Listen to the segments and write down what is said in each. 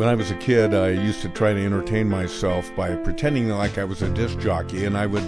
When I was a kid, I used to try to entertain myself by pretending like I was a disc jockey, and I would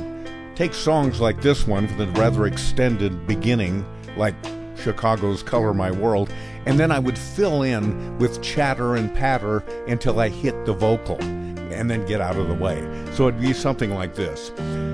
take songs like this one for the rather extended beginning, like Chicago's Color My World, and then I would fill in with chatter and patter until I hit the vocal and then get out of the way. So it'd be something like this.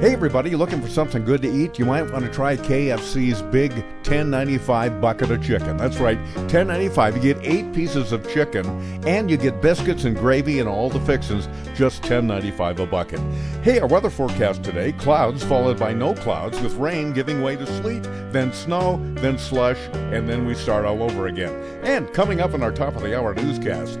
Hey everybody, looking for something good to eat? You might want to try KFC's big 10.95 bucket of chicken. That's right, 10.95. You get 8 pieces of chicken and you get biscuits and gravy and all the fixings, just 10.95 a bucket. Hey, our weather forecast today, clouds followed by no clouds with rain giving way to sleet, then snow, then slush, and then we start all over again. And coming up in our top of the hour newscast,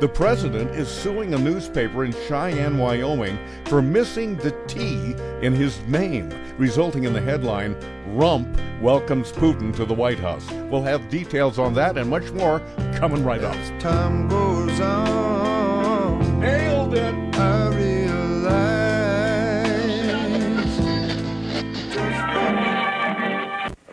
the president is suing a newspaper in Cheyenne, Wyoming for missing the T in his name, resulting in the headline Rump welcomes Putin to the White House. We'll have details on that and much more coming right up. As time goes on, Nailed it! I realize.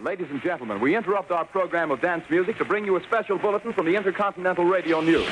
Ladies and gentlemen, we interrupt our program of dance music to bring you a special bulletin from the Intercontinental Radio News.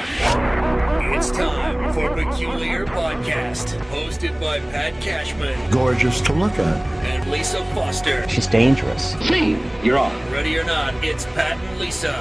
It's time for Peculiar Podcast, hosted by Pat Cashman Gorgeous to look at. and Lisa Foster. She's dangerous. Me, you're on. Ready or not, it's Pat and Lisa.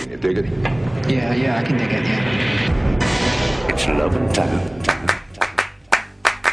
Can you dig it? Yeah, yeah, I can dig it, yeah. It's loving time.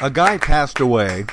A guy passed away.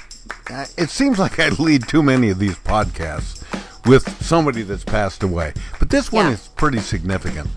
Uh, It seems like I lead too many of these podcasts with somebody that's passed away. But this one Yeah. is pretty significant.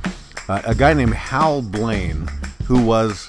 Uh, a guy named Hal Blaine, who was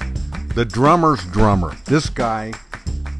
the drummer's drummer. This guy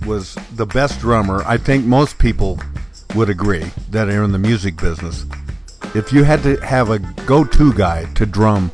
was the best drummer. I think most people would agree that are in the music business. If you had to have a go to guy to drum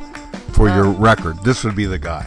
for your record, this would be the guy.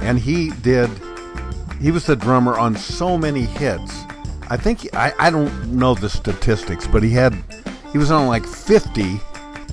And he did he was the drummer on so many hits. I think I, I don't know the statistics, but he had he was on like 50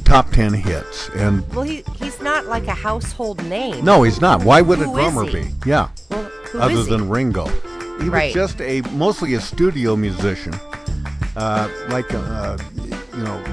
top 10 hits. And Well, he he's not like a household name. no, he's not. Why would a drummer be? Yeah. Well, other than Ringo. He was just a mostly a studio musician. Uh, like uh, you know,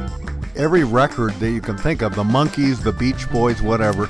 every record that you can think of, the Monkees, the Beach Boys, whatever,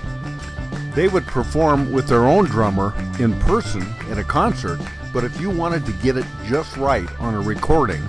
they would perform with their own drummer in person at a concert. But if you wanted to get it just right on a recording,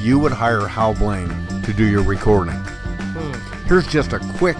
you would hire Hal Blaine to do your recording. Here's just a quick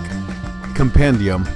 compendium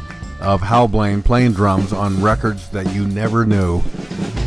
of Hal Blaine playing drums on records that you never knew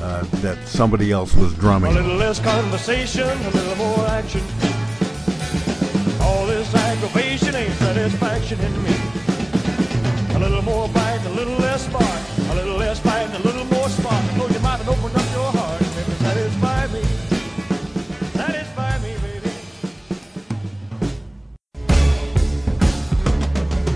uh, that somebody else was drumming. A little less conversation, a little more action. All this aggravation ain't satisfaction in me. A little more bite, a little less spark. A little less bite, a little more spark. Close your mouth and open up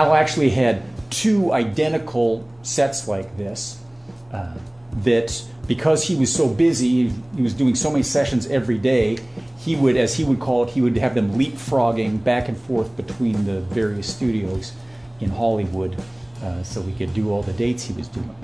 Hal actually had two identical sets like this uh, that because he was so busy, he was doing so many sessions every day, he would, as he would call it, he would have them leapfrogging back and forth between the various studios in Hollywood uh, so he could do all the dates he was doing.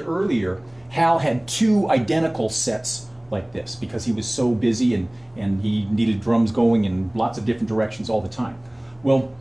Earlier, Hal had two identical sets like this because he was so busy and, and he needed drums going in lots of different directions all the time. Well,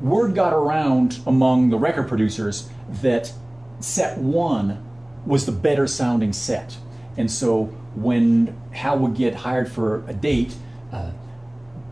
word got around among the record producers that set one was the better sounding set. And so when Hal would get hired for a date, uh,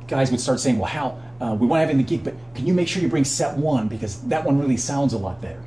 guys would start saying, Well, Hal, uh, we want to have in the gig, but can you make sure you bring set one because that one really sounds a lot better?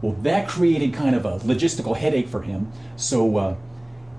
Well, that created kind of a logistical headache for him. So uh,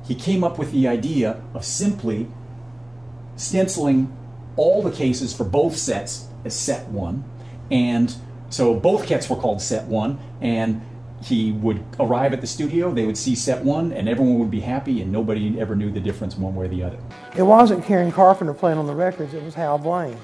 he came up with the idea of simply stenciling all the cases for both sets as set one. And so both kits were called set one. And he would arrive at the studio, they would see set one, and everyone would be happy, and nobody ever knew the difference one way or the other. It wasn't Karen Carpenter playing on the records, it was Hal Blaine.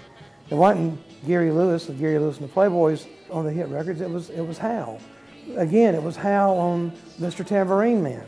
It wasn't Gary Lewis, the Gary Lewis and the Playboys on the hit records, it was, it was Hal. Again, it was Hal on Mr. Tambourine Man.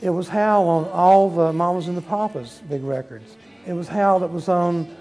It was Hal on all the Mamas and the Papas big records. It was Hal that was on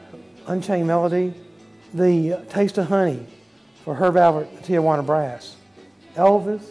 Unchained Melody, the Taste of Honey for Herb Alpert Tijuana Brass. Elvis,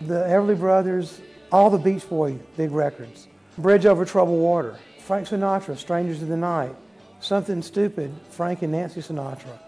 the Everly Brothers, all the Beach Boy big records. Bridge Over Troubled Water, Frank Sinatra, Strangers in the Night, Something Stupid, Frank and Nancy Sinatra,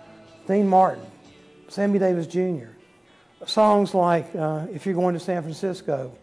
Dean Martin, Sammy Davis Jr. Songs like uh, If You're Going to San Francisco,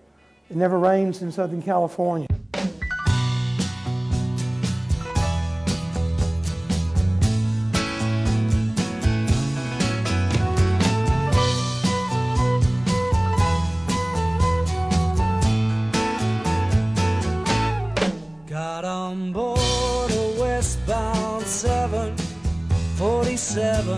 It Never Rains in Southern California.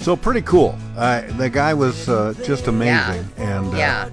So pretty cool. Uh, the guy was uh, just amazing, and uh, Yeah.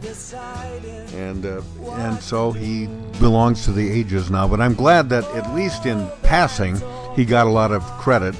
and uh, and so he belongs to the ages now. But I'm glad that at least in passing, he got a lot of credit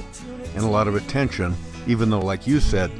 and a lot of attention, even though, like you said,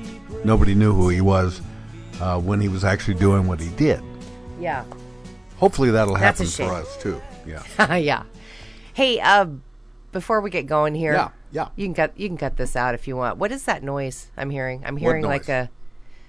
nobody knew who he was uh, when he was actually doing what he did. Yeah. Hopefully, that'll That's happen for us too. Yeah. yeah. Hey, uh, before we get going here, Yeah, yeah. you can cut you can cut this out if you want. What is that noise I'm hearing? I'm hearing like a,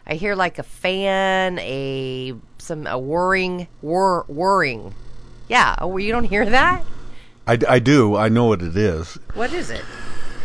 I hear like a fan, a some a whirring, whir, whirring. Yeah, oh, you don't hear that? I, I do. I know what it is. What is it?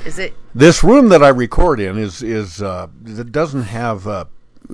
Is it? This room that I record in is is uh, it doesn't have uh,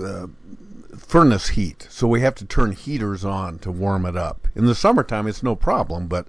uh, furnace heat, so we have to turn heaters on to warm it up. In the summertime, it's no problem, but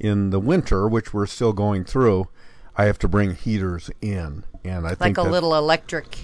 in the winter, which we're still going through, I have to bring heaters in, and I Like think a that- little electric,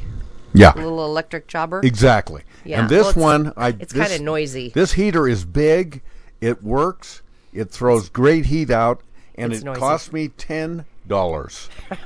yeah, little electric jobber. exactly. Yeah, And this well, one, I it's kinda noisy. This heater is big. It works. It throws great heat out, and It's it noisy. cost me ten dollars.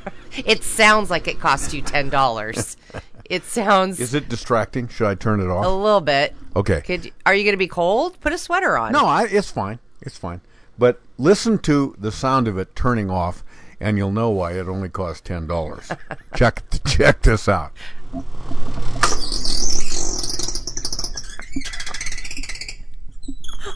It sounds like it cost you ten dollars. it sounds Is it distracting? Should I turn it off? a little bit. Okay. Could are you going to be cold? Put a sweater on. No, I, it's fine. It's fine. But listen to the sound of it turning off, and you'll know why it only cost ten dollars. check check this out.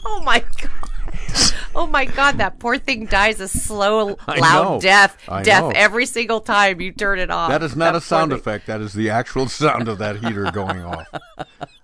Oh my god. Oh my god, that poor thing dies a slow, loud death. I death know. every single time you turn it off. That is not That a sound thing. effect. That is the actual sound of that heater going off.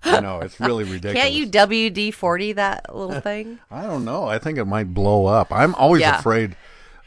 I know it's really ridiculous. Can't you WD forty that little thing? I don't know. I think it might blow up. I'm always Yeah. afraid.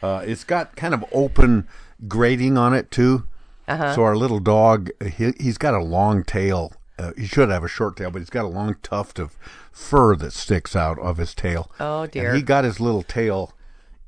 Uh, it's got kind of open grating on it too. Uh-huh. So our little dog, he, he's got a long tail. Uh, he should have a short tail, but he's got a long tuft of fur that sticks out of his tail. Oh, And dear. he got his little tail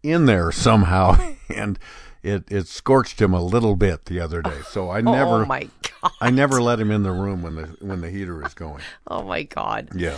in there somehow, and it it scorched him a little bit the other day. So I never, Oh my god. I never let him in the room when the when the heater is going. Oh my god. Yeah.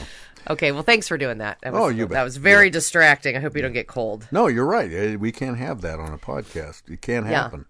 Okay, well thanks for doing that. that was, Oh, you bet. That was very distracting. I hope you don't get cold. No, you're right. Uh, We can't have that on a podcast. It can't Yeah. happen.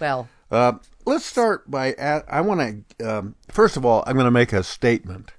Well, Uh, let's start by. I want to. Um, first of all, I'm going to make a statement,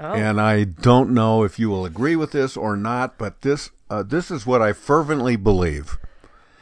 Oh. and I don't know if you will agree with this or not. But this uh, this is what I fervently believe,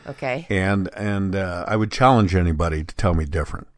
okay. and and uh, I would challenge anybody to tell me different.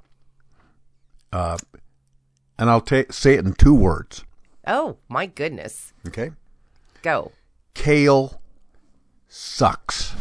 Uh, and I'll ta- say it in two words. Oh my goodness. Okay, Go. kale sucks.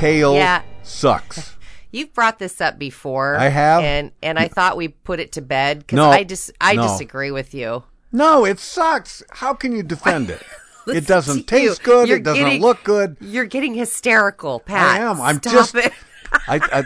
Kale Yeah. sucks. You've brought this up before. I have. and and I thought we put it to bed because No, I dis- I no. disagree with you. No, it sucks. How can you defend it? It doesn't to you. taste good. You're it doesn't getting- look good. You're getting hysterical, Pat. I am. I'm Stop just. it. I, I,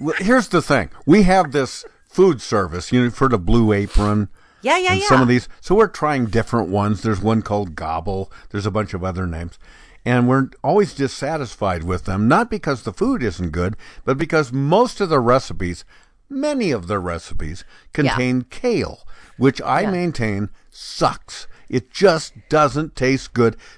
well, here's the thing. We have this food service. You know, for the Blue Apron. Yeah, yeah, yeah. Some of these. So we're trying different ones. There's one called Gobble. There's a bunch of other names. And we're always dissatisfied with them, not because the food isn't good, but because most of the recipes, many of the recipes, contain kale, which I Yeah. maintain sucks. It just doesn't taste good.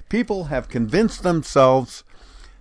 People have convinced themselves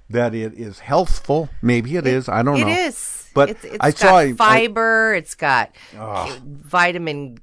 that it is healthful. Maybe it is. I don't It know. It is. But it's, it's I got saw fiber. it's got vitamin,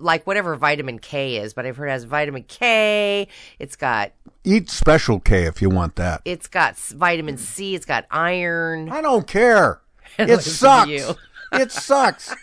like whatever vitamin K is. But I've heard it has vitamin K. It's got eat special K if you want that. it's got vitamin C. It's got iron. I don't care. It sucks. It sucks.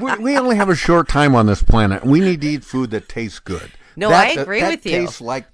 we, we only have a short time on this planet. We need to eat food that tastes good, No, That- I agree that with you. Tastes like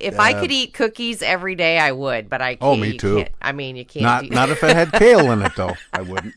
If I uh, could eat cookies every day, I would. But I can't. Oh, me too. I mean, you can't. not not if it had kale in it though. I wouldn't.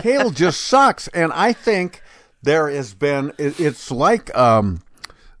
Kale just sucks, and I think there has been. It, it's like um,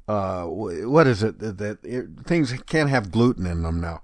uh, what is it that, it, things can't have gluten in them now.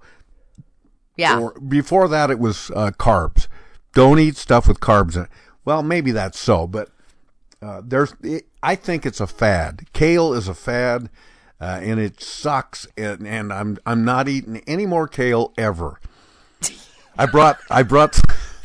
yeah. Or before that, it was uh, carbs. Don't eat stuff with carbs in it. Well, maybe that's so, but uh, there's. It, I think it's a fad. Kale is a fad, uh, and it sucks. And, and I'm I'm not eating any more kale ever. I brought I brought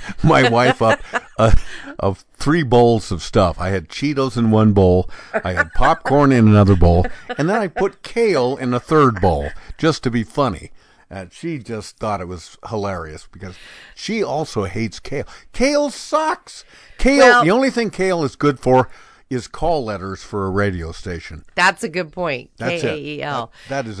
my wife up uh, of three bowls of stuff. I had Cheetos in one bowl, I had popcorn in another bowl, and then I put kale in a third bowl just to be funny. And she just thought it was hilarious because she also hates kale. Kale sucks. Kale. Well- the only thing kale is good for is call letters for a radio station. That's a good point. That's K it. A E L. That- that is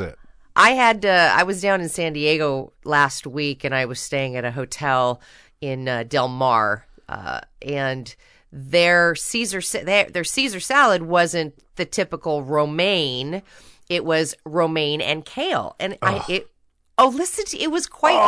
it. I had uh, I was down in San Diego last week, and I was staying at a hotel in uh, Del Mar, uh, and their Caesar their, their Caesar salad wasn't the typical romaine; it was romaine and kale, and I it. Oh, listen! To, it was quite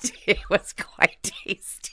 tasty. It was quite tasty.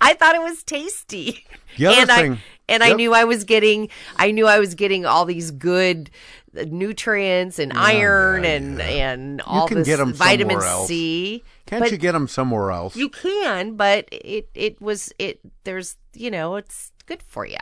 I thought it was tasty, The other and I thing- and I knew I was getting I knew I was getting all these good nutrients and iron yeah, and yeah. and all this vitamin. C. Can't but you get them somewhere else? You can, but it it was it. There's you know it's good for you,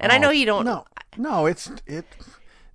and I know you don't. Oh, No, no, it's it.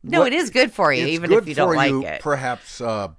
No, what- it is good for you, even if you don't like you, it. Perhaps, uh,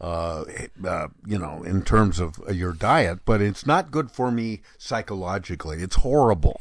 uh, uh, you know, in terms of uh, your diet, but it's not good for me psychologically. It's horrible.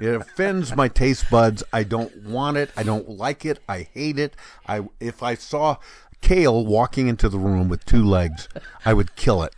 It offends my taste buds. I don't want it. I don't like it. I hate it. I if I saw kale walking into the room with two legs, I would kill it.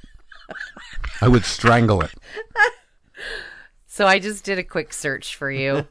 I would strangle it. So I just did a quick search for you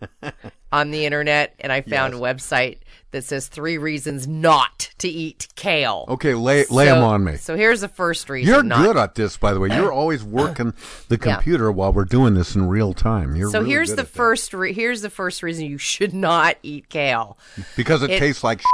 on the internet, and I found a website that says three reasons not to eat kale. Okay, lay lay them on me. So here's the first reason. You're not good at this, by the way. You're always working the Yeah. computer while we're doing this in real time. You're So really here's the first. Re- here's the first reason you should not eat kale. because it, it- tastes like.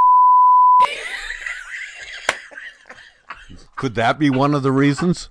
Could that be one of the reasons?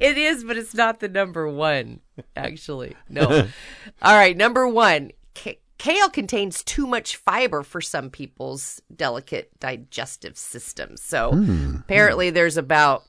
It is, but it's not the number one. Actually, no. All right, number one. K- kale contains too much fiber for some people's delicate digestive systems. So hmm. apparently, there's about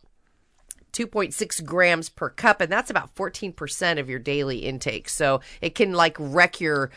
2.6 grams per cup, and that's about 14% of your daily intake. So it can like wreck your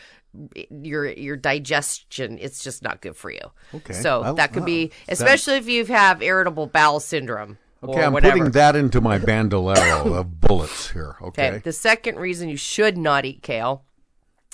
your your digestion. It's just not good for you. Okay. So that could be, especially if you have irritable bowel syndrome. Okay, I'm whatever. putting that into my bandolero of bullets here. Okay. Okay. The second reason you should not eat kale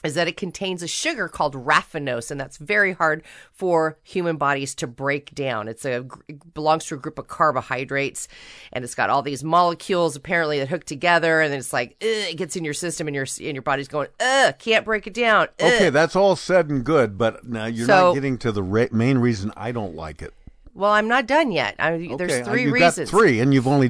is that it contains a sugar called raffinose, and that's very hard for human bodies to break down. It's a it belongs to a group of carbohydrates, and it's got all these molecules apparently that hook together, and then it's like it gets in your system, and your and your body's going, ugh, can't break it down. ugh." Okay, that's all said and good, but now you're So- not getting to the ra- main reason I don't like it. Well, I'm not done yet. I, there's three you've reasons. got three, and you've only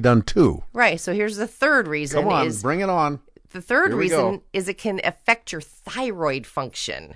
done two. Right. So here's the third reason Come on, is bring it on. The third Here we reason go. is it can affect your thyroid function.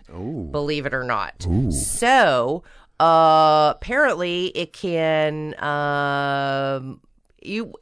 Believe it or not. Ooh. So uh, apparently it can um, you.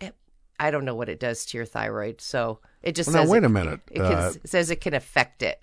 I don't know what it does to your thyroid. So it just Well, now, says wait it- a minute. It, can, Uh, says it can affect it.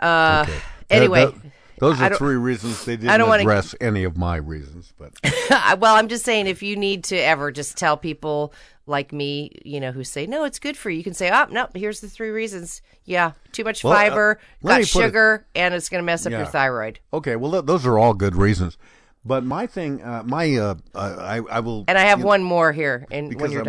Uh, Okay. Anyway. Th- th- those are three reasons they didn't don't wanna- address any of my reasons, but well, I'm just saying if you need to ever just tell people like me, you know, who say no, it's good for you. You can say, oh no, here's the three reasons. Yeah, too much Well, uh, fiber, me got put it- sugar, and it's going to mess up your thyroid. okay. Well, th- those are all good reasons. But my thing, uh, my, uh, uh, I, I will. And I have one more here, and when because I'm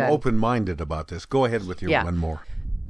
open-minded about this. Go ahead with your Yeah. one more.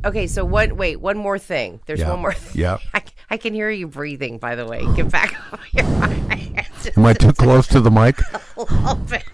Okay, so one. Wait, one more thing. There's Yeah. one more. Thing. Yeah. I, I can hear you breathing. By the way, get back here. Am I too close to the mic? a little bit.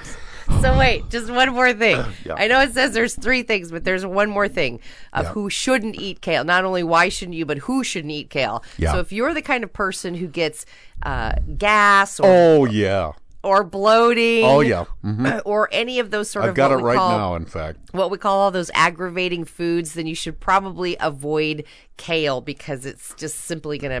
So wait, just one more thing. Yeah. I know it says there's three things, but there's one more thing of Yeah. who shouldn't eat kale. Not only why shouldn't you, but who shouldn't eat kale. Yeah. So if you're the kind of person who gets uh, gas or Oh yeah. Or bloating, Oh yeah. hmm or any of those sort of. I've got what it we right call, now. In fact. what we call all those aggravating foods, then you should probably avoid kale because it's just simply going to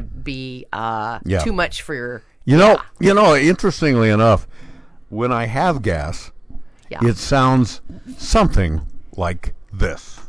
be uh, Yeah. too much for your You know, you know. Interestingly enough, when I have gas, Yeah. it sounds something like this.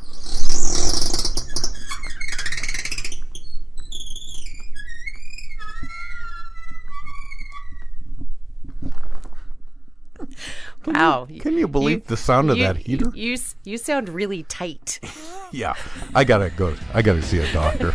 Wow. Can you believe the sound of you, that heater? You, s- you sound really tight. Yeah, I gotta go. I gotta see a doctor.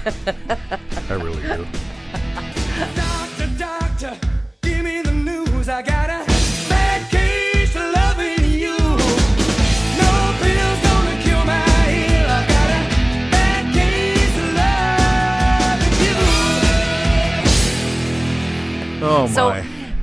I really do. Doctor, doctor, give me the news. I got a bad case of loving you. No pills gonna cure my ill. I got a bad case of loving you. Oh so,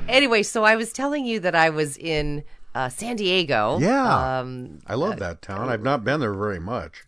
anyway, so I was telling you that I was in uh, San Diego. Yeah, Um, I love that town. I've not been there very much.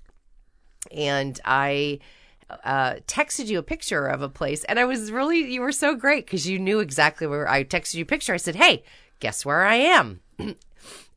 and I uh, texted you a picture of a place, and I was really you were so great because you knew exactly where I texted you a picture. I said, "Hey, guess where I am."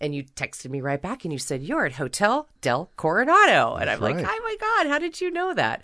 And you texted me right back and you said, You're at Hotel Del Coronado. And I'm like. Oh my God, how did you know that?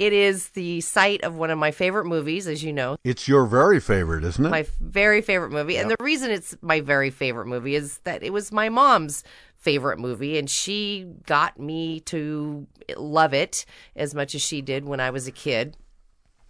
It is the site of one of my favorite movies, as you know, It's your very favorite, isn't it? my very favorite movie. And the reason it's my very favorite movie is that it was my mom's favorite movie, and she got me to love it as much as she did when I was a kid.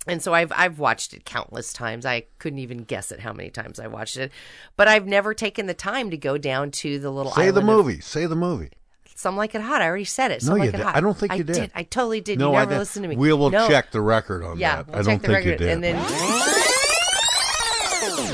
And so I've I've watched it countless times. I couldn't even guess at how many times I watched it, but I've never taken the time to go down to the little Say the island of- movie. Say the movie. Some like it hot. I already said it. No, Some you like it did- hot. I don't think you I did. I totally did. No, you I never didn't. listened to me. We will No. check the record on Yeah, that. we'll I don't the think record, you did. And then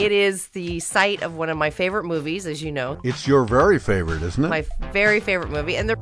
it is the site of one of my favorite movies, as you know, it's your very favorite, isn't it? my very favorite movie. And the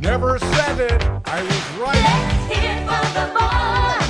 Never said it. I was right.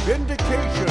Vindication.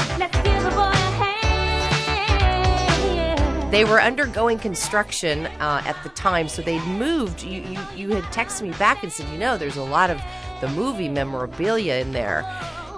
They were undergoing construction uh, at the time, so they'd moved. You, you you had texted me back and said, you know, there's a lot of the movie memorabilia in there,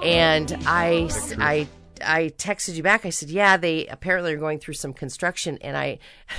and I, I, I texted you back. I said, "Yeah, they apparently are going through some construction." And I,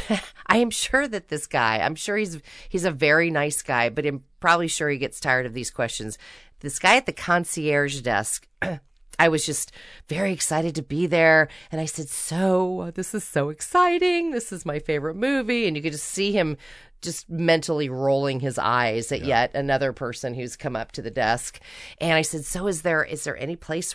I am sure that this guy, I'm sure he's he's a very nice guy, but I'm probably sure he gets tired of these questions. This guy at the concierge desk, I was just very excited to be there. And I said, So, this is so exciting. This is my favorite movie. And you could just see him just mentally rolling his eyes at yet another person who's come up to the desk. And I said, So, is there is there any place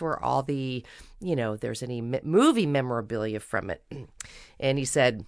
where all the, you know, there's any movie memorabilia from it? And he said,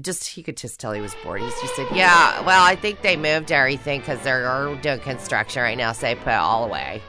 just he could just tell he was bored. He, just said, "Yeah, well, I think they moved everything because they're doing construction right now, so they put it all away."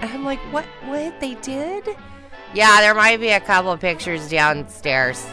And I'm like, "What? What they did?" Yeah, there might be a couple of pictures downstairs.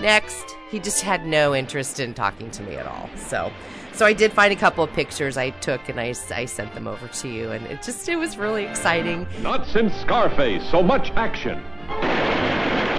Next, he just had no interest in talking to me at all. So, so I did find a couple of pictures I took and I, I sent them over to you, and it just it was really exciting. Not since Scarface, so much action.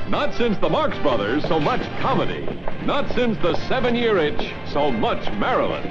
Not since the Marx Brothers, so much comedy. Not since the Seven Year Itch, so much Marilyn.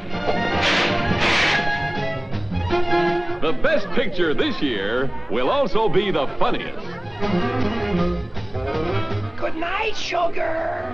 The best picture this year will also be the funniest. Good night, sugar.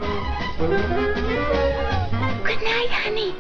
Good night, honey.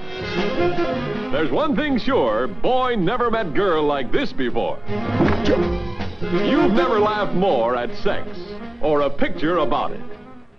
There's one thing sure boy never met girl like this before. You've never laughed more at sex or a picture about it.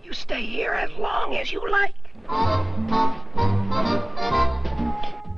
You stay here as long as you like.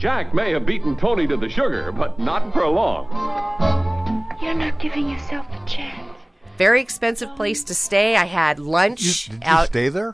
Jack may have beaten Tony to the sugar, but not for long. You're not giving yourself a chance. Very expensive place to stay. I had lunch Did you out. stay there?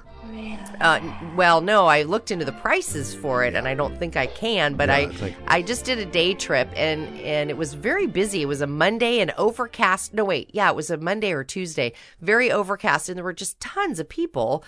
Uh, well, no, I looked into the prices for it, and I don't think I can. But Yeah, I, like- I just did a day trip, and and it was very busy. It was a Monday and overcast. No, wait, yeah, it was a Monday or Tuesday. Very overcast, and there were just tons of people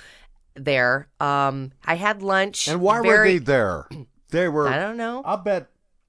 there. Um, I had lunch. And why were very- they there? They were. I don't know. I'll bet.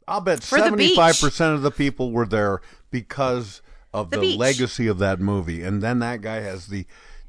I'll bet For the beach. seventy-five percent of the people were there because of The the, legacy of that movie, and then that guy has the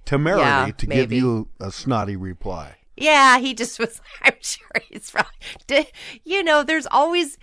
temerity Yeah, to give you a snotty reply. Yeah, he just was. I'm sure he's probably. You know, there's always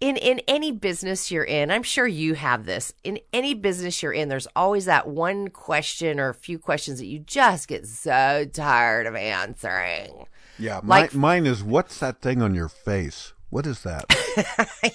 in in any business you're in. I'm sure you have this. In any business you're in, there's always that one question or a few questions that you just get so tired of answering. Yeah, Like- mine, is what's that thing on your face? What is that?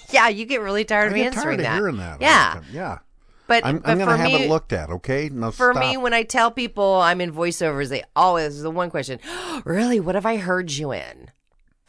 yeah, you get really tired I of get answering tired of hearing that. Yeah. yeah. But, I'm, but I'm going to have me, it looked at. Okay, now For stop. me, when I tell people I'm in voiceovers, they always the one question. really, what have I heard you in?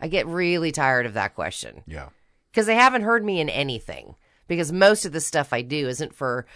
I get really tired of that question yeah. because they haven't heard me in anything. Because most of the stuff I do isn't for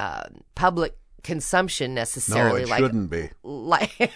uh, public consumption necessarily. No, it like shouldn't be. like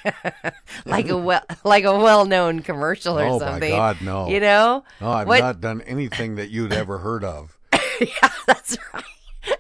like a well like a well known commercial or Oh something. my God, no! You know? No, I've What- not done anything that you'd ever heard of. yeah, that's right.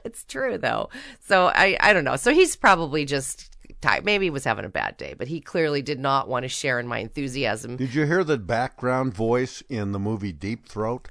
It's true though. So I I don't know. So he's probably just tired. Maybe he was having a bad day, but he clearly did not want to share in my enthusiasm. Did you hear the background voice in the movie Deep Throat?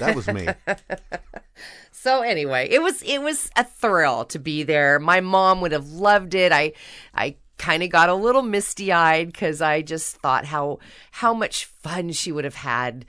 That was me. So anyway, it was it was a thrill to be there. My mom would have loved it. I I kind of got a little misty eyed because I just thought how how much fun she would have had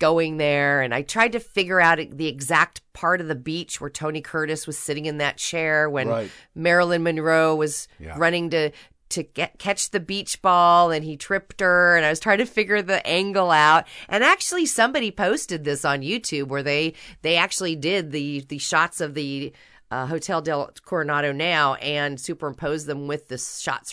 going there. And I tried to figure out the exact part of the beach where Tony Curtis was sitting in that chair when Right. Marilyn Monroe was Yeah. running to to get catch the beach ball and he tripped her and I was trying to figure the angle out and actually somebody posted this on YouTube where they they actually did the the shots of the uh, Hotel del Coronado now and superimposed them with the shots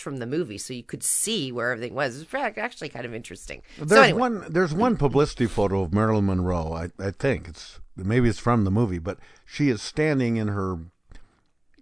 from the movie so you could see where everything was. It was actually kind of interesting. There's so anyway, one. There's one publicity photo of Marilyn Monroe. I, I think it's maybe it's from the movie, but she is standing in her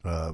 uh,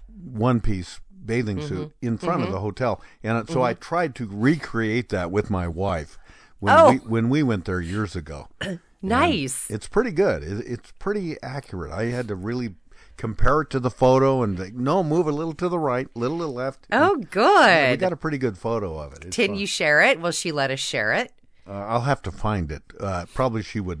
one piece bathing Mm-hmm. suit in front of the hotel, and so I tried to recreate that with my wife when Oh. we when we went there years ago. nice. It's pretty good. It, it's pretty accurate. I had to really compare it to the photo and like, no, move a little to the right, little to the left. Oh, good. we got a pretty good photo of it. It's fun. you share it? Will she let us share it? Uh, I'll have to find it. Uh, probably she would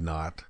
not.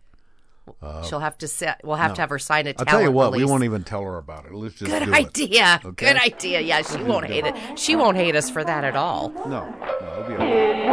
She'll have to set. We'll have to have her sign a I'll tell you what, we won't even tell her about it. Let's just Good do it. idea. Okay? Good idea. Yeah, she won't hate it. She won't hate us for that at all. No, no, it'll be okay.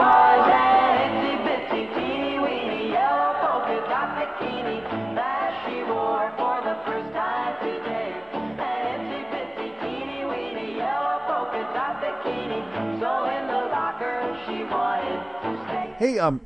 Hey, um,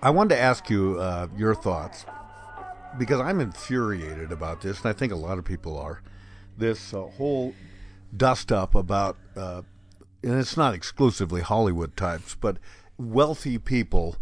I wanted to ask you uh, your thoughts because I'm infuriated about this, and I think a lot of people are. This uh, whole dust up about, uh, and it's not exclusively Hollywood types, but wealthy people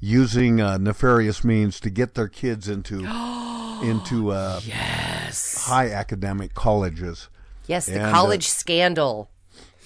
using uh, nefarious means to get their kids into into uh, Yes. high academic colleges. Yes, the And, uh, college scandal.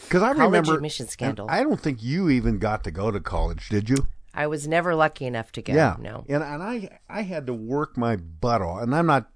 Because I College remember, admission and scandal. I don't think you even got to go to college, did you? I was never lucky enough to go. Yeah. No. And and I I had to work my butt off, and I'm not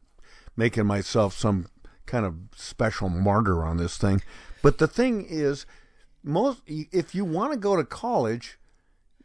making myself some kind of special martyr on this thing, but the thing is, most if you want to go to college,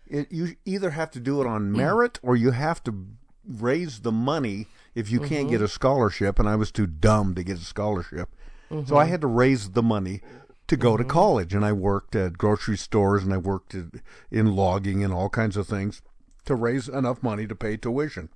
it, you either have to do it on mm. merit or you have to raise the money if you can't mm-hmm. get a scholarship. And I was too dumb to get a scholarship, so I mm-hmm. had to raise the money to go to college. And I worked at grocery stores and I worked at, in logging and all kinds of things to raise enough money to pay tuition,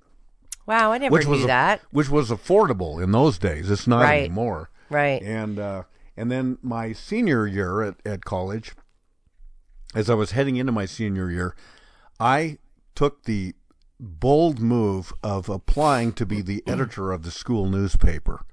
Wow, I never which knew a- that. which was affordable in those days. It's not Right. anymore. Right. And uh, and then my senior year at, at college, as I was heading into my senior year, I took the bold move of applying to be the editor of the school newspaper.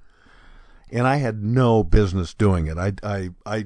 And I had no business doing it. I, I, I,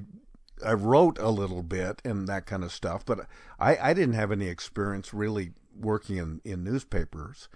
I wrote a little bit and that kind of stuff, but I, I didn't have any experience really working in, in newspapers.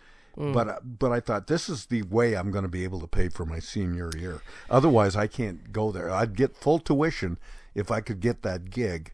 But but I thought this is the way I'm going to be able to pay for my senior year. Otherwise, I can't go there. I'd get full tuition if I could get that gig.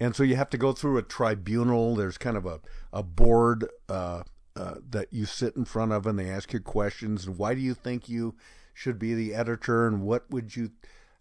And so you have to go through a tribunal. There's kind of a, a board uh, uh, that you sit in front of, and they ask you questions. And why do you think you should be the editor? And what would you,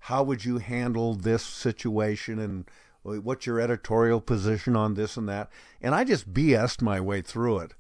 how would you handle this situation? And what's your editorial position on this and that? And I just BS'd my way through it.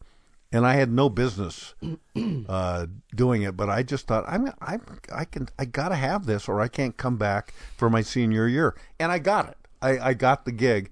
And I had no business uh, doing it, but I just thought I'm I I can I gotta have this, or I can't come back for my senior year. And I got it. I, I got the gig,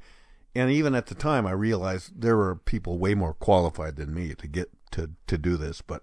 and even at the time, I realized there were people way more qualified than me to get to to do this. But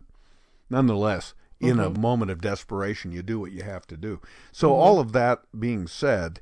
nonetheless, in a moment of desperation, you do what you have to do. So all of that being said,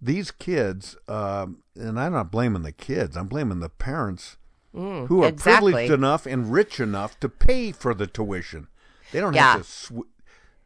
these kids, um, and I'm not blaming the kids. I'm blaming the parents who are exactly. privileged enough and rich enough to pay for the tuition. They don't Yeah. have to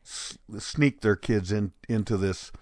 sw- sneak their kids in into this.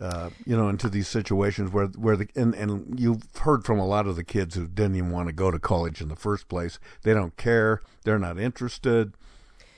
Uh, you know, into these situations where where the and, and you've heard from a lot of the kids who didn't even want to go to college in the first place. They don't care. They're not interested.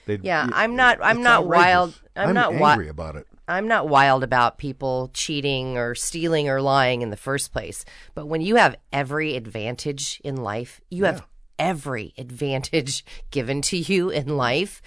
They, Yeah, I'm not- I'm not outrageous. wild- I'm not wi- angry about it. I'm not wild about people cheating or stealing or lying in the first place. But when you have every advantage in life, you have every advantage given to you in life,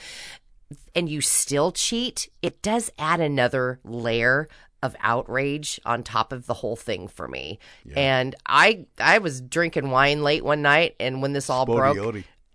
and you still cheat, it does add another layer of outrage on top of the whole thing for me. And I I was drinking wine late one night and when this all broke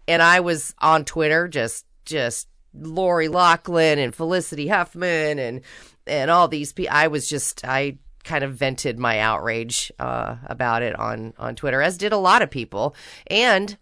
and I was on Twitter just just Lori Loughlin and Felicity Huffman and and all these people. I was just I kind of vented my outrage uh, about it on on Twitter, as did a lot of people, and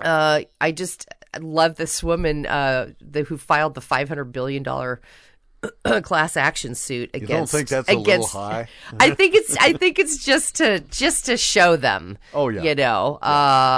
uh, I just love this woman uh, the, who filed the five hundred billion dollar. class action suit against. You don't think that's a little high? I think it's I think it's just to just to show them. Oh, yeah. You know, uh,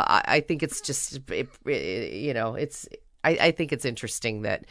I, I think it's just it, it- you know it's I, I think it's interesting that.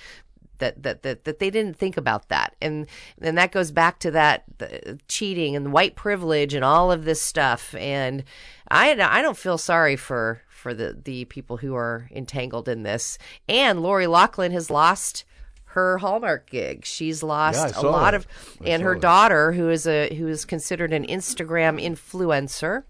That, that, that, that they didn't think about that and and that goes back to that the cheating and white privilege and all of this stuff and I, I don't feel sorry for for the the people who are entangled in this and Lori Loughlin has lost her Hallmark gig. She's lost Yeah, a lot that. of, I and her that. daughter, who is a who is considered an Instagram influencer,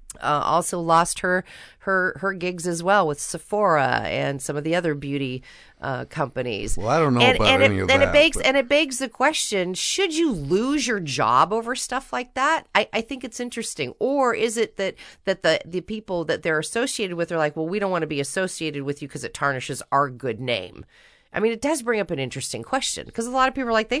uh, also lost her her her gigs as well with Sephora and some of the other beauty uh, companies. Well, I don't know and, about and any it, of and that, it begs but- and it begs the question: Should you lose your job over stuff like that? I, I think it's interesting, or is it that that the the people that they're associated with are like, well, we don't want to be associated with you because it tarnishes our good name. I mean, it does bring up an interesting question because a lot of people are like, they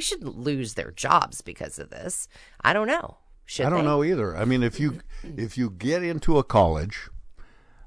shouldn't lose their jobs because of this. I don't know. Should I don't they? know either. I mean, if you if you get into a college,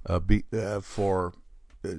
uh, be, uh, for uh,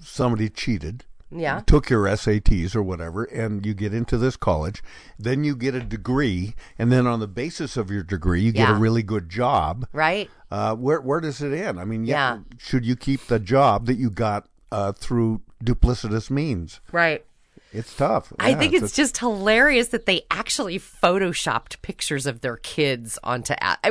somebody cheated, Yeah. took your SATs or whatever, and you get into this college, then you get a degree, and then on the basis of your degree, you get a really good job. Right? Uh, where where does it end? I mean, yeah, Yeah. should you keep the job that you got uh, through duplicitous means? Right. It's tough. I think it's, a- just hilarious that they actually photoshopped pictures of their kids onto. I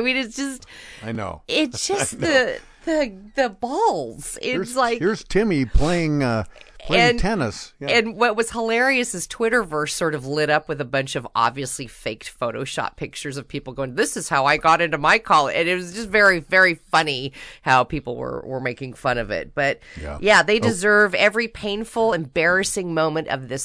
mean, it's just I know. it's just know. the the the balls. It's here's, like here's Timmy playing uh, playing And- tennis. Yeah. And what was hilarious is Twitterverse sort of lit up with a bunch of obviously faked Photoshop pictures of people going, "This is how I got into my college," and it was just very, very funny how people were were making fun of it. But Yeah. yeah, they Oh. deserve every painful, embarrassing moment of this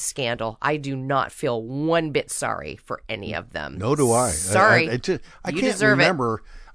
scandal. I do not feel one bit sorry for any of them. No, do I. I- Sorry, I, I, I you can't deserve it.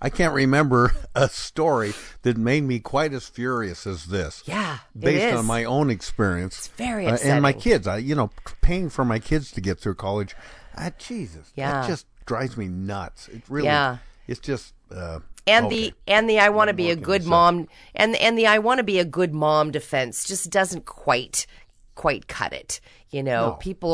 I can't remember a story that made me quite as furious as this. Yeah, it based on my own experience. It's very and my kids. I, you know, paying for my kids to get through college. Ah, Jesus, Yeah. that just drives me nuts. It really. Yeah. It's just. Uh, and okay. the and the I want to be a good mom and and the I want to be a good mom defense just doesn't quite quite cut it. You know, No, people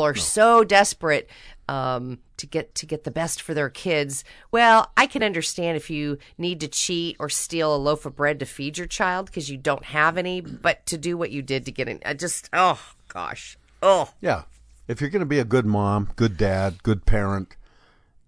are so desperate um, to get to get the best for their kids. Well, I can understand if you need to cheat or steal a loaf of bread to feed your child because you don't have any, but to do what you did to get in, I just oh gosh, oh Yeah. If you're going to be a good mom, good dad, good parent,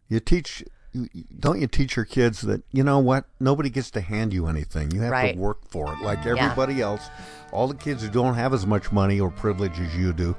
you teach. Don't you teach your kids that you know what? Nobody gets to hand you anything. You have Right. to work for it, like Yeah. everybody else. All the kids who don't have as much money or privilege as you do,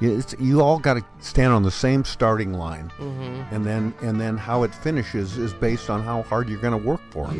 it's, you all got to stand on the same starting line, Mhm. and then and then how it finishes is based on how hard you're going to work for it.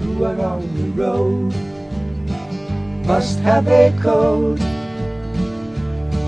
who are on the road must have a code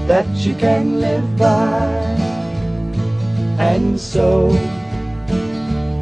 that you can live by and so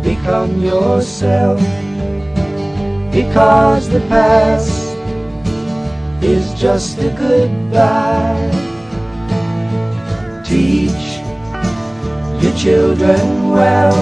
become yourself because the past is just a goodbye. Teach your children well.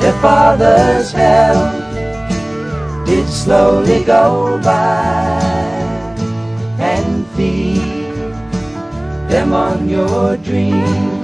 Their father's hell did slowly go by. And feed them on your dreams.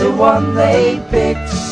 The one they picked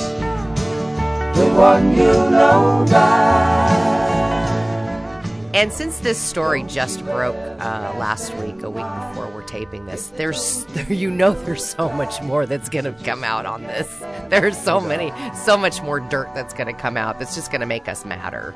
the one you know by And since this story just broke uh, last week, a week before we're taping this, there's there, you know there's so much more that's going to come out on this. There's so many, so much more dirt that's going to come out. That's just going to make us madder.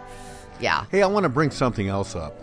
Yeah. Hey, I want to bring something else up,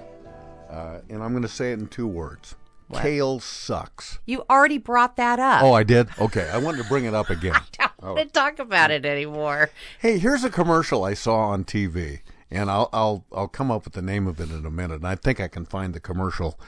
uh, and I'm going to say it in two words. What? Kale sucks. You already brought that up. Oh, I did. Okay, I wanted to bring it up again. I don't want to talk about it anymore. Hey, here's a commercial I saw on TV, and I'll I'll I'll come up with the name of it in a minute. And I think I can find the commercial,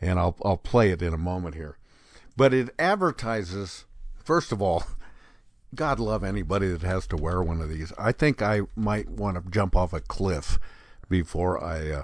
and I'll I'll play it in a moment here. But it advertises, first of all, God love anybody that has to wear one of these. I think I might want to jump off a cliff before I uh,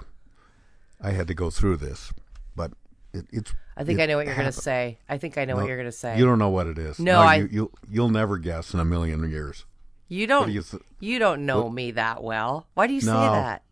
I had to go through this, but it, it's. I think it I know what you're going to say. I think I know No, what you're going to say. You don't know what it is. No, I- You, you you'll never guess in a million years. You don't. You, you don't know What- me that well. Why do you say that?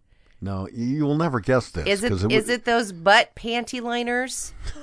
No, you will never guess this. Is it 'cause is it those butt panty liners?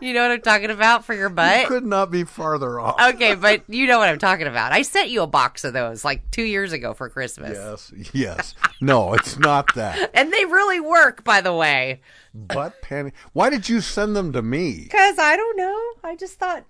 you know what I'm talking about for your You butt? could not be farther off. Okay, but you know what I'm talking about. I sent you a box of those like two years ago for Christmas. Yes, yes. No, it's not that. And they really work, by the way. Butt panty. Why did you send them to me? Because I don't know. I just thought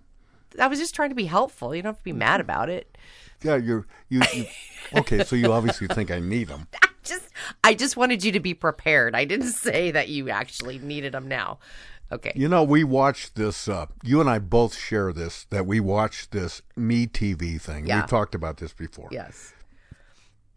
I was just trying to be helpful. You don't have to be mad about it. Yeah, you're you. you okay, so you obviously think I need them. I just I just wanted you to be prepared. I didn't say that you actually needed them now. Okay. You know, we watched this. Uh, you and I both share this. That we watched this Me TV thing. Yeah. We talked about this before. Yes.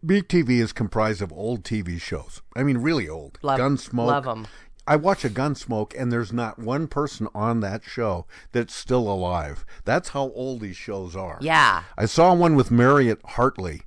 Me TV is comprised of old TV shows. I mean, really old. Love- Gunsmoke. love 'em. I watch a Gunsmoke, and there's not one person on that show that's still alive. That's how old these shows are. Yeah. I saw one with Mariette Hartley.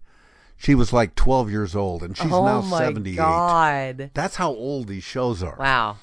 She was like 12 years old, and she's oh now my 78. god. That's how old these shows are. Wow.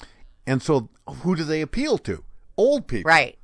And so, who do they appeal to? Old people. Right.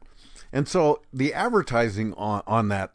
And so, the advertising on, on that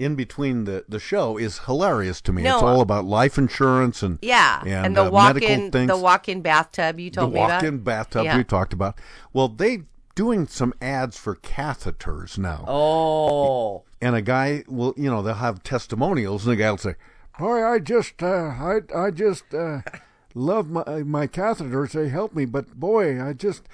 in between the, the show is hilarious to me. No, it's all about life insurance and Yeah. and, And, the uh, walk medical in things. the walk in bathtub you the told me about. The walk-in bathtub Yeah. we talked about. Well, they doing some ads for catheters now. Oh. And a guy will, you know, they'll have testimonials, and the guy will say, "Boy, I just, uh, I, I just uh, love my my catheters. They help me, but boy, I just,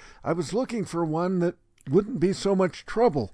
I was looking for one that wouldn't be so much trouble."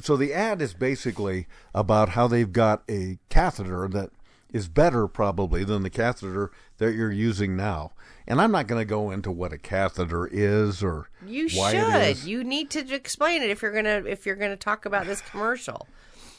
So the ad is basically about how they've got a catheter that is better probably than the catheter that you're using now. And I'm not going to go into what a catheter is or You why it should. is. You need to explain it if you're gonna if you're gonna talk about this commercial.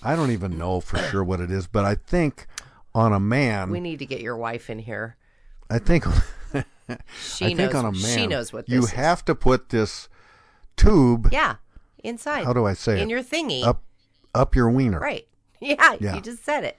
I don't even know for sure what it is, but I think on a man, We need to get your wife in here. I think She I knows. think on a man, she knows what you is. have to put this tube. Yeah, inside. How do I say it? In your thingy. Up, up your wiener. Right. Yeah, Yeah. You just said it.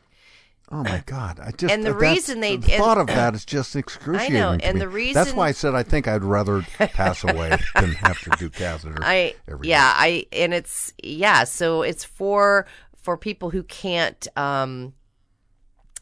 Oh my God! I just And the reason they- the and- thought of that is just excruciating. and to me. the reason that's why I said I think I'd rather pass away than have to do catheters. I every yeah, I and it's yeah, so it's for for people who can't um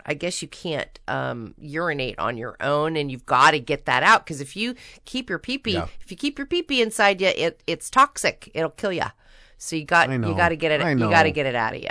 I guess you can't um urinate on your own and you've got to get that out because if you keep your pee pee Yeah. if you keep your pee pee inside you it it's toxic. It'll kill you. So you got you got to get it you got to get it out of you.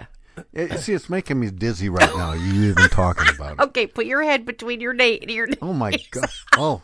It- see, it's making me dizzy right now. You even talking about it. Okay, put your head between your knee and your Oh my God! Oh,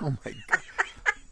oh my God!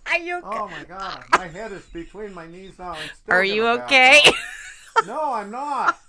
Are you okay? Oh my God! My head is between my knees now. Are you okay? out. No, I'm not.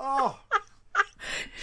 Oh.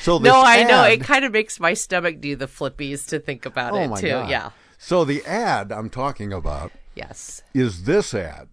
So this no, I know. It kind of makes my stomach do the flippies to think about oh it my too. God. Yeah. So the ad I'm talking about Yes. is this ad.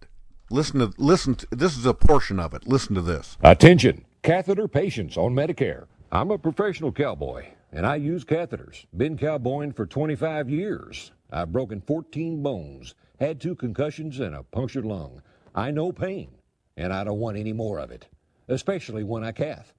Listen to listen. To, this is a portion of it. Listen to this. Attention, catheter patients on Medicare. I'm a professional cowboy, and I use catheters. Been cowboying for 25 years. I've broken 14 bones, had two concussions, and a punctured lung. I know pain, and I don't want any more of it, especially when I cath.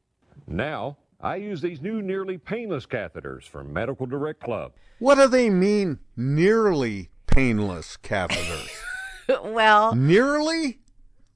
Now, I use these new nearly painless catheters from Medical Direct Club. What do they mean? Nearly painless catheters. well, Nearly?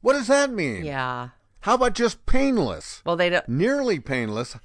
What does that mean? yeah. How about just painless? Well, they don't. Nearly painless.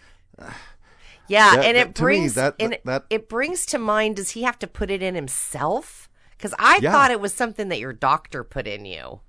Yeah, That- and that- it to me, brings that- and that- it, that- it brings to mind. Does he have to put it in himself? Because I Yeah. thought it was something that your doctor put in you.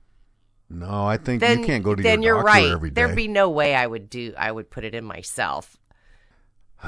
No, I think Then you can't go to then your you're doctor right. every day. There'd be no way I would do. I would put it in myself.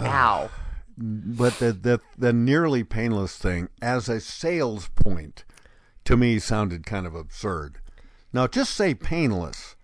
Ow. but the, the the nearly painless thing as a sales point to me sounded kind of absurd. Now just say painless.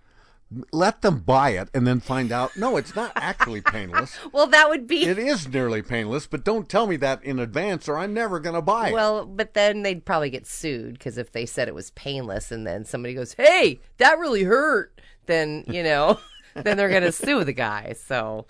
Let them buy it and then find out no, it's not actually painless. Well, that would be It is nearly painless, but don't tell me that in advance or I'm never going to buy it. Well, but then they'd probably get sued because if they said it was painless and then somebody goes, "Hey, that really hurt," then you know, then they're gonna sue the guy. So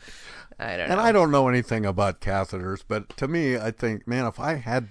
I don't know. And I don't know anything about catheters, but to me, I think, man, if I had,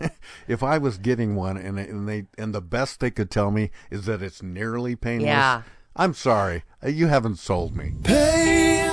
if I was getting one, and and they and the best they could tell me is that it's nearly painless. Yeah. I'm sorry, Uh, you haven't sold me. Pain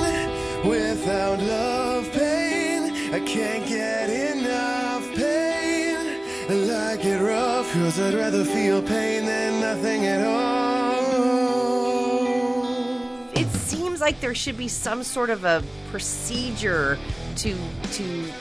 without love, pain. I can't get enough pain. I like it rough, cause I'd rather feel pain than nothing at all. it seems like there should be some sort of a procedure to to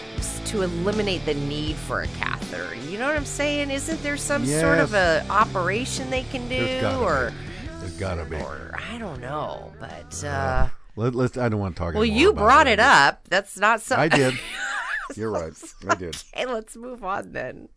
to eliminate the need for a catheter. You know what I'm saying? Isn't there some sort of a operation they can do, or be. There's gotta be. or I don't know, but uh, Let, let's. I don't want to talk. About it. Well, you brought it up. That's not something I did. You're right. I did. Okay, let's move on then.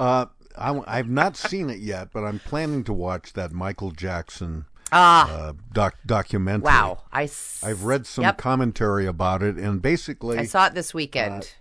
Uh, I, I've not seen it yet, but I'm planning to watch that Michael Jackson Ah. uh, doc, documentary. Wow, I s- I've read some Yep. commentary about it, and basically, I saw it this weekend.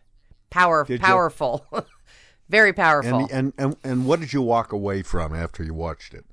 Power, did ya? powerful, very powerful. and, and and and what did you walk away from after you watched it?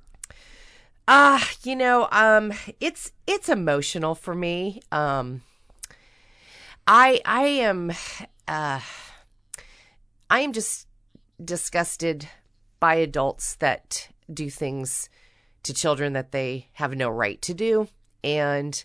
Ah, you know, um, it's it's emotional for me. Um, I I am, uh, I am just disgusted by adults that do things to children that they have no right to do, and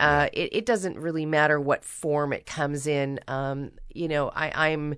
uh, it, it doesn't really matter what form it comes in. Um, you know, I, I'm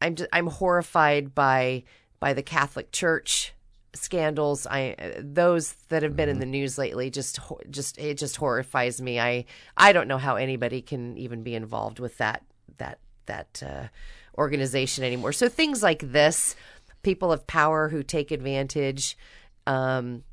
I'm just, I'm horrified by by the Catholic Church scandals. I those that have been in the news lately just just it just horrifies me. I I don't know how anybody can even be involved with that that that uh, organization anymore. So things like this, people of power who take advantage. Um,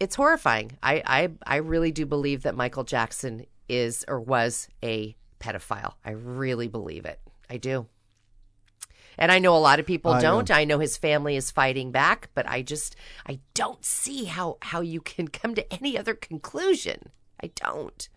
it's horrifying. I, I I really do believe that Michael Jackson is or was a pedophile. I really believe it. I do. And I know a lot of people I, don't. I know his family is fighting back, but I just I don't see how how you can come to any other conclusion. I don't.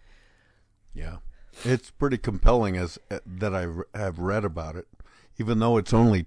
Yeah, it's pretty compelling as uh, that I have read about it, even though it's only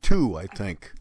two, I think,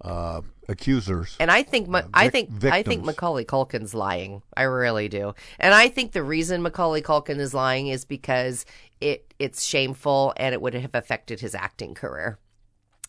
uh, accusers. And I think uh, I vic- think I think. Macaulay Culkin's lying. I really do. And I think the reason Macaulay Culkin is lying is because it it's shameful and it would have affected his acting career.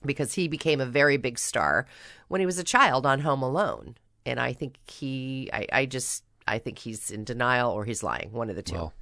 Because he became a very big star when he was a child on Home Alone. And I think he I, I just I think he's in denial or he's lying. One of the two. Well,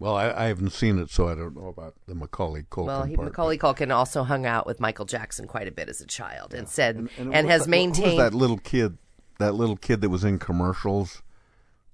well, I, I haven't seen it, so I don't know about the Macaulay Culkin Well, he, part. Macaulay Culkin also hung out with Michael Jackson quite a bit as a child, and said and, And what- has what- maintained. Was that little kid? That little kid that was in commercials.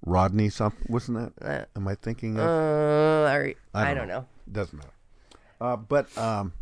Rodney something wasn't that? Am I thinking? Of? Uh, I, I don't know. Doesn't matter. Uh, but um,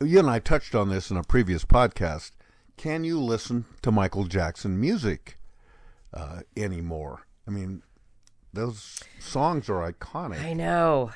you and I touched on this in a previous podcast. Can you listen to Michael Jackson music uh, anymore? I mean, those songs are iconic. I know.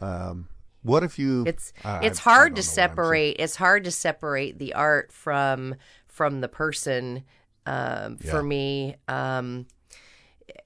Um, what if you? It's I- it's I- I hard don't to know what I'm saying. separate. It's hard to separate the art from from the person. Um, Yeah. For me, um,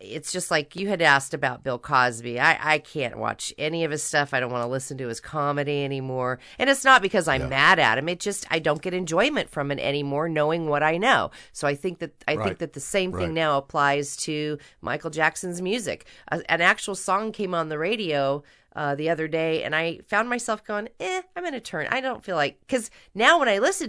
it's just like you had asked about Bill Cosby. I, I can't watch any of his stuff. I don't want to listen to his comedy anymore. And it's not because I'm mad at him. It just I don't get enjoyment from it anymore, knowing what I know. So I think that I Right. think that the same thing Right. now applies to Michael Jackson's music. A, an actual song came on the radio uh, the other day, and I found myself going, "Eh, I'm going to turn." I don't feel like because now when I listen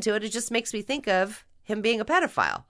to it, it just makes me think of him being a pedophile.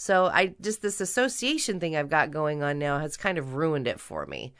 So I just this association thing I've got going on now has kind of ruined it for me,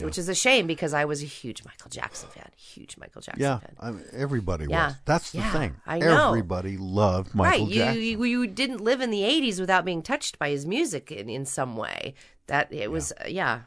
which is a shame because I was a huge Michael Jackson fan, huge Michael Jackson Yeah, fan. I mean, everybody Yeah. was. That's the Yeah, thing. I know. Everybody loved Michael right, Jackson. you, you you didn't live in the '80s without being touched by his music in, in some way. That it was, uh, yeah.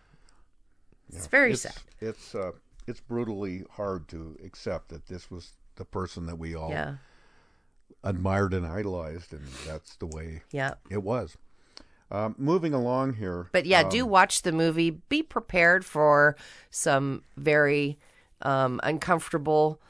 It's very it's, sad. It's uh, it's brutally hard to accept that this was the person that we all Yeah. Admired and idolized, and that's the way Yeah. it was. Um, moving along here, But yeah, um, do watch the movie. Be prepared for some very um, uncomfortable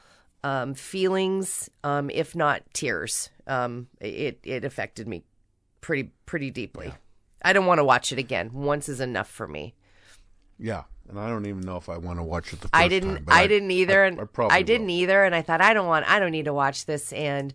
um, feelings, um, if not tears. Um, it it affected me pretty pretty deeply. I don't want to watch it again. Once is enough for me. Yeah, and I don't even know if I want to watch it the first I didn't. time, but I, didn't either, I, and I probably didn't either. And I thought I don't want. I don't need to watch this. And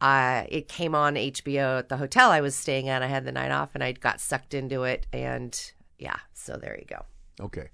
uh, it came on HBO at the hotel I was staying at. I had the night off, and I got sucked into it. And yeah, so there you go. Okay.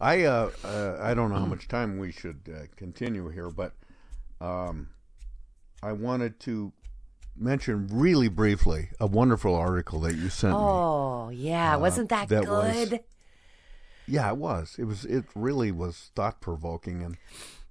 I uh, uh, I don't know how much time we should uh, continue here, but um, I wanted to mention really briefly a wonderful article that you sent me. Oh yeah, Uh, wasn't that, that was- good? Yeah, it was. It was. It really was thought provoking, and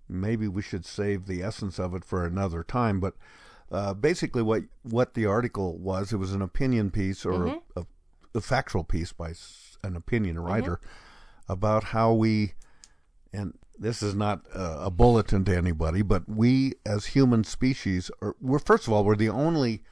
maybe we should save the essence of it for another time. But uh, basically, what what the article was, it was an opinion piece or Mhm. a, a, factual piece by an opinion writer about how we, and this is not a, a bulletin to anybody, but we as human species are. We're first of all, we're the only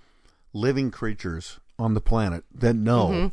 living creatures on the planet that know Mhm.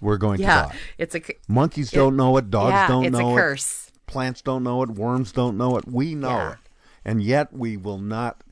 we're going Yeah, to die. it's a Monkeys it- don't know it. Dogs yeah, don't it's a know curse. it. Plants don't know it. Worms don't know it. We know Yeah. it, and yet we will not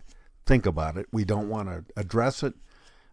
think about it. We don't want to address it.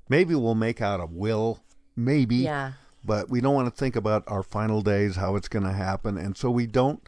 Maybe we'll make out a will. Maybe. Yeah. But we don't want to think about our final days, how it's going to happen, and so we don't.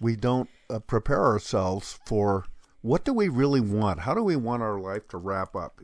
We don't uh, prepare ourselves for what do we really want? How do we want our life to wrap up?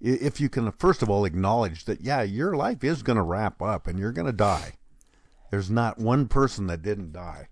If you can, first of all, acknowledge that, yeah, your life is going to wrap up and you're going to die. There's not one person that didn't die.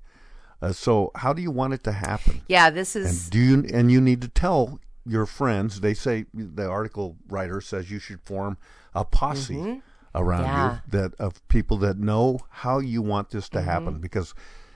Uh, so, how do you want it to happen? Yeah, this is And do you and you need to tell your friends. They say the article writer says you should form a posse Mhm. around Yeah. you that of people that know how you want this to happen. Mhm. Because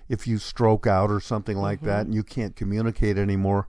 if you stroke out or something like that Mm-hmm. and you can't communicate anymore,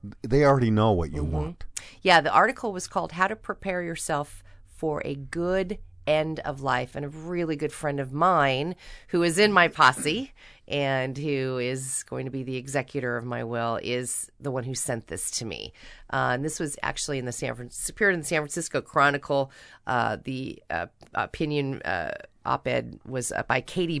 they already know what Mm-hmm. you want. Yeah, the article was called How to Prepare Yourself for a Good End of Life. And a really good friend of mine who is in my posse and who is going to be the executor of my will is the one who sent this to me. Uh, and this was actually in the San Francisco, appeared in the San Francisco Chronicle. Uh, the uh, opinion uh, op ed was uh, by Katy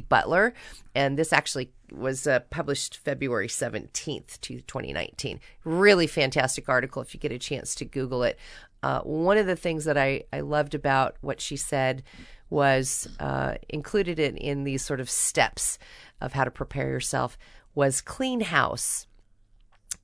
Butler. And this actually was uh, published February 17th, to 2019. Really fantastic article if you get a chance to Google it. Uh, one of the things that I, I loved about what she said was uh, included in, in these sort of steps of how to prepare yourself was clean house.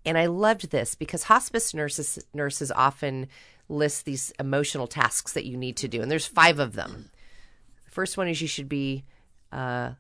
And I loved this because hospice nurses nurses often list these emotional tasks that you need to do, and there's five of them. The first one is you should be, uh,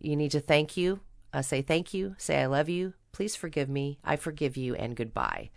you need to thank you, uh, say thank you, say I love you, please forgive me, I forgive you, and goodbye.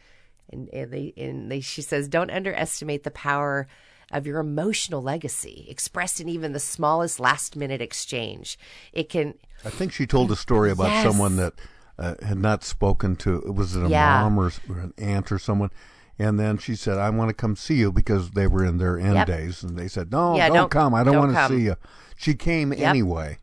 And, and they and they she says don't underestimate the power of your emotional legacy expressed in even the smallest last minute exchange. It can I think she told a story about Yes. someone that uh, had not spoken to. It was it a Yeah. mom or, or an aunt or someone? And then she said, "I want to come see you because they were in their end Yep. days." And they said, "No, Yeah, don't, don't- come. I don't, don't want to see you." She came Yep. anyway,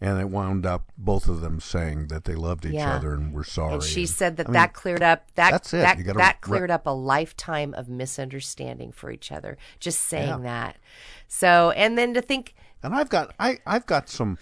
and it wound up both of them saying that they loved each Yeah. other and were sorry. And she And- said that I mean, that cleared up that that's it. that that re- cleared up a lifetime of misunderstanding for each other. Just saying Yeah. that. So, and then to think And I've got I I've got some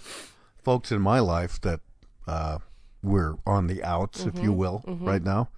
folks in my life that uh, we're on the outs, if you Mhm, will, mhm. right now,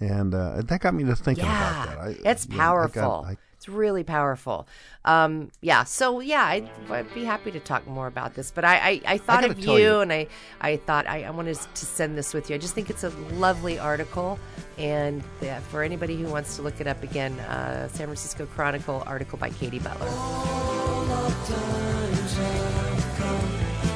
and uh, that got me to thinking yeah, about that. I, it's know, I got- powerful. I- it's really powerful. Um, yeah. So yeah, I'd, I'd be happy to talk more about this. But I, I, I thought gotta of you, you- and I, I thought I, I wanted to send this with you. I just think it's a lovely article, and yeah, for anybody who wants to look it up again, uh, San Francisco Chronicle article by Katy Butler.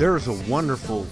There's a wonderful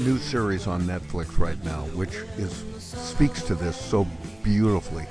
new series on Netflix right now, which is speaks to this so beautifully.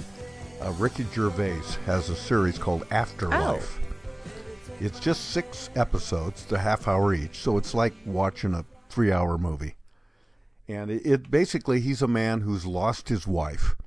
Uh, Ricky Gervais has a series called Afterlife. Oh. It's just six episodes, the half hour each, so it's like watching a three-hour movie. And it, it basically he's a man who's lost his wife,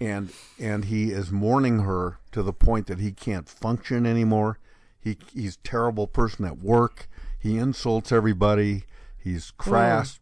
and and he is mourning her to the point that he can't function anymore. He he's a terrible person at work. He insults everybody. He's crass.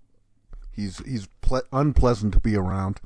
He's he's ple- unpleasant to be around.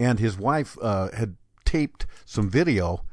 And his wife uh, had taped some video,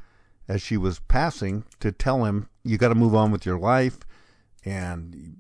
as she was passing to tell him, "You got to move on with your life, and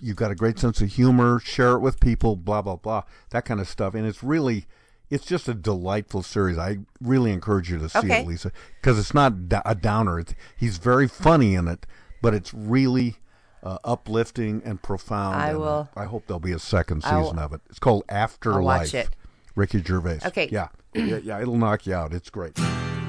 you've got a great sense of humor. Share it with people. Blah blah blah. That kind of stuff." And it's really, it's just a delightful series. I really encourage you to see Okay. it, Lisa, because it's not a downer. It's, he's very funny in it, but it's really. Uh, uplifting and profound. I and, will- I hope there'll be a second I'll- season of it. It's called Afterlife. I'll watch it. Ricky Gervais. Okay. Yeah. yeah. Yeah. It'll knock you out. It's great.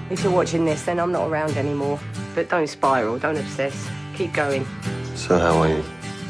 If you're watching this, then I'm not around anymore. But don't spiral, don't obsess. Keep going. So how are you?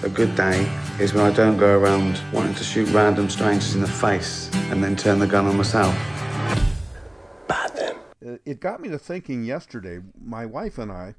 A good day is when I don't go around wanting to shoot random strangers in the face and then turn the gun on myself. Uh, It got me to thinking yesterday. My wife and I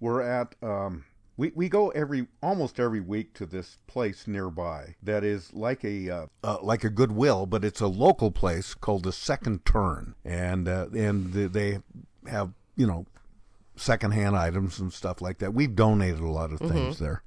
were at. Um, we, we go every almost every week to this place nearby that is like a uh, uh, like a Goodwill, but it's a local place called the Second Turn, and uh, and the, they have you know secondhand items and stuff like that. We've donated a lot of things Mhm. there.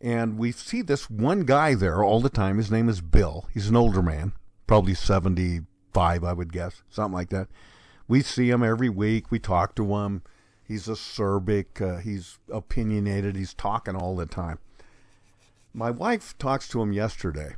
And we see this one guy there all the time. His name is Bill. He's an older man, probably 75, I would guess, something like that. We see him every week. We talk to him. He's acerbic. Uh, he's opinionated. He's talking all the time. My wife talks to him yesterday,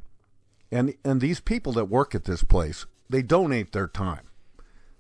and and these people that work at this place, they donate their time.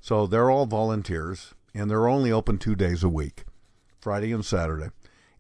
So they're all volunteers, and they're only open two days a week, Friday and Saturday.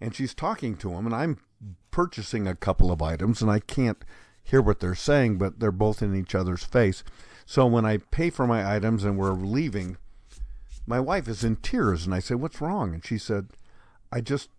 And she's talking to him, and I'm purchasing a couple of items, and I can't hear what they're saying, but they're both in each other's face. So when I pay for my items and we're leaving, my wife is in tears, and I say, "What's wrong?" And she said, "I just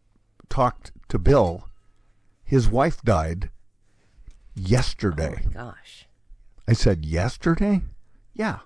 talked to Bill. His wife died yesterday." Oh Gosh. I said, "Yesterday?" Yeah.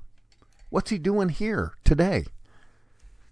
What's he doing here today?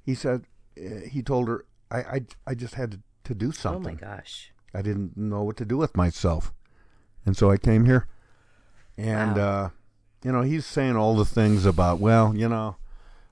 He said, uh, he told her, I, I, I just had to, to do something. Oh my gosh. I didn't know what to do with myself. And so I came here. And, uh, you know, he's saying all the things about, well, you know,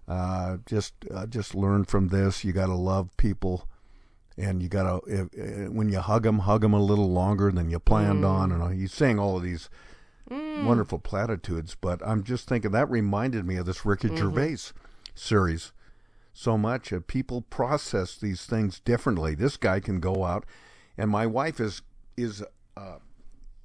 uh, just uh, just learn from this. You got to love people. And you got to, uh, when you hug them, hug them a little longer than you planned Mm. on. And he's saying all of these wonderful platitudes. But I'm just thinking that reminded me of this Ricky Mhm. Gervais series so much. Uh, people process these things differently. This guy can go out, and my wife is is uh,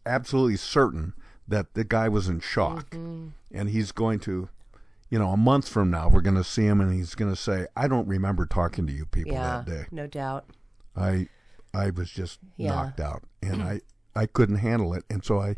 absolutely certain that the guy was in shock, Mhm. and he's going to, you know, a month from now we're going to see him, and he's going to say, "I don't remember talking to you people yeah, that day. no doubt. I I was just Yeah. knocked out, and I I couldn't handle it, and so I."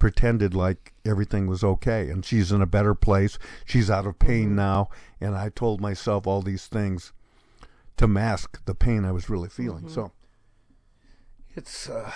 pretended like everything was okay and she's in a better place she's out of pain Mm-hmm. now and i told myself all these things to mask the pain i was really feeling Mhm. so it's uh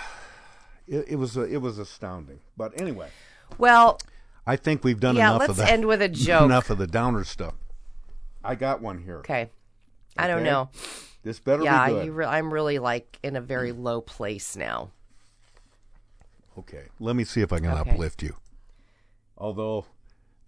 it, it was uh, it was astounding but anyway Well, i think we've done Yeah, enough of let's that end with a joke. enough of the downer stuff i got one here okay. I don't Okay? know. this better yeah, be good You re- I'm really like in a very low place now. Okay, let me see if I can Okay. uplift you. Although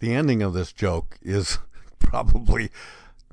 the ending of this joke is probably,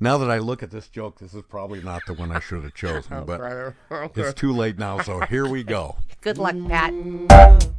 now that I look at this joke, this is probably not the one I should have chosen, Oh, but it's too late now, so here we go. Good luck, Pat. Mm-hmm.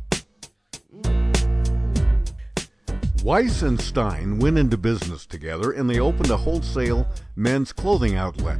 Weiss and Stein went into business together and they opened a wholesale men's clothing outlet.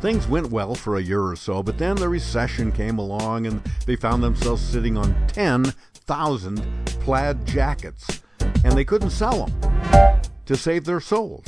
Things went well for a year or so, but then the recession came along and they found themselves sitting on 10,000 plaid jackets and they couldn't sell them to save their souls.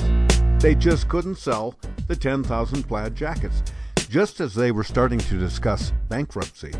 They just couldn't sell the 10,000 plaid jackets. Just as they were starting to discuss bankruptcy,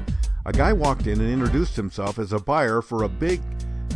a guy walked in and introduced himself as a buyer for a big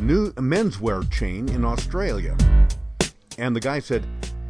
new menswear chain in Australia. And the guy said,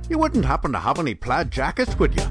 You wouldn't happen to have any plaid jackets, would you?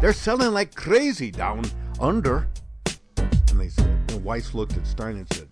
They're selling like crazy down under. And they said, and Weiss looked at Stein and said,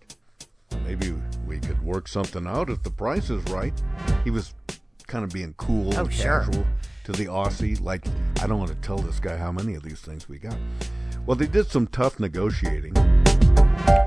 Maybe we could work something out if the price is right. He was kind of being cool Oh, and sure. casual to the Aussie. Like, I don't want to tell this guy how many of these things we got. Well, they did some tough negotiating.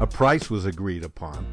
A price was agreed upon,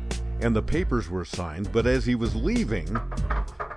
and the papers were signed. But as he was leaving,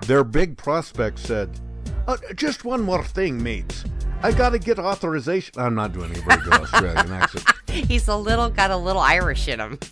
their big prospect said, uh, Just one more thing, mates. I got to get authorization. I'm not doing a very good Australian accent. He's a little got a little Irish in him.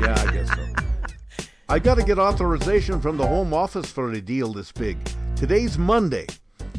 Yeah, I guess so. I got to get authorization from the Home Office for a deal this big. Today's Monday.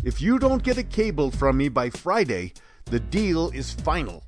If you don't get a cable from me by Friday, the deal is final.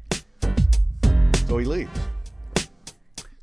So he leaves.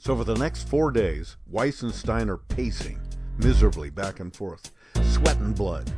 So for the next four days, Weiss and Stein are pacing miserably back and forth, sweating blood,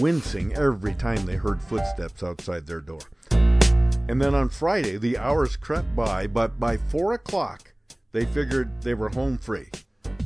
wincing every time they heard footsteps outside their door. And then on Friday, the hours crept by, but by four o'clock, they figured they were home free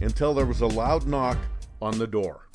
until there was a loud knock on the door.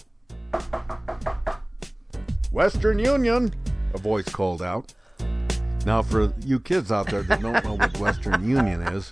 Western Union, a voice called out. Now, for you kids out there that don't know what Western Union is,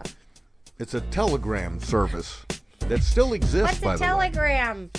it's a telegram service that still exists, by What's a the way. telegram?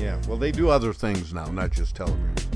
Yeah, well, they do other things now, not just telegrams.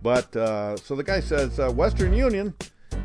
But uh, so the guy says, uh, Western Union,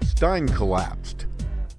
Stein collapsed.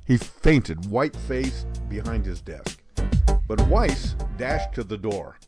He fainted, white faced, behind his desk. But Weiss dashed to the door.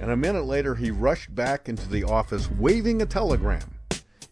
And a minute later, he rushed back into the office waving a telegram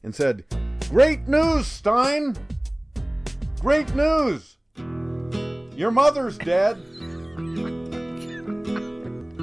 and said, Great news, Stein! Great news! Your mother's dead.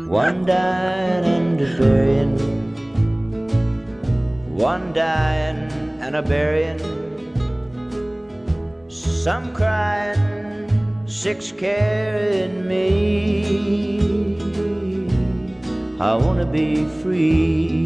One dying and a burying. One dying and a burying. Some crying, six carrying me. I wanna be free.